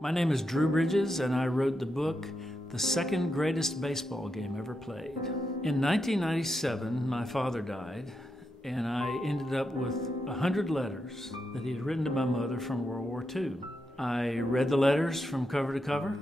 My name is Drew Bridges, and I wrote the book, The Second Greatest Baseball Game Ever Played. In 1997, my father died, and I ended up with 100 letters that he had written to my mother from World War II. I read the letters from cover to cover,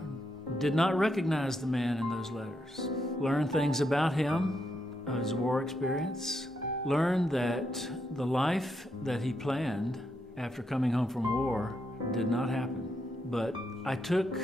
did not recognize the man in those letters, learned things about him, his war experience, learned that the life that he planned after coming home from war did not happen. But I took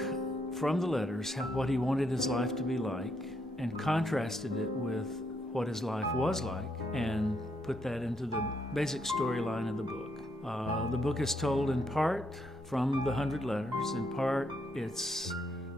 from the letters what he wanted his life to be like and contrasted it with what his life was like and put that into the basic storyline of the book. Uh, the book is told in part from the hundred letters, in part, it's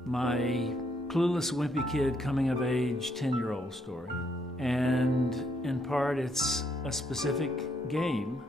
my clueless, wimpy kid coming of age 10 year old story. And in part, it's a specific game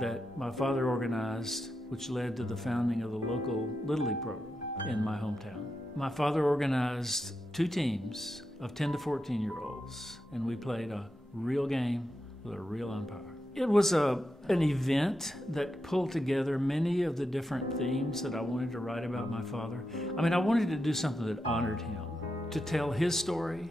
that my father organized which led to the founding of the local Little League program in mm-hmm. my hometown. My father organized two teams of 10 to 14 year olds, and we played a real game with a real umpire. It was a, an event that pulled together many of the different themes that I wanted to write about my father. I mean, I wanted to do something that honored him, to tell his story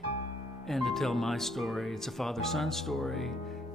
and to tell my story. It's a father son story,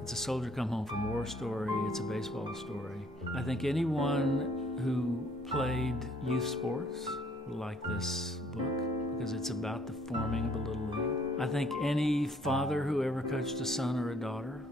it's a soldier come home from war story, it's a baseball story. I think anyone who played youth sports will like this book because it's about the forming of a little league. I think any father who ever coached a son or a daughter,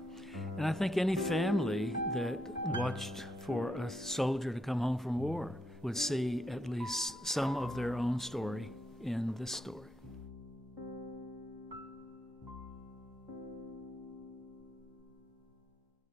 and I think any family that watched for a soldier to come home from war would see at least some of their own story in this story.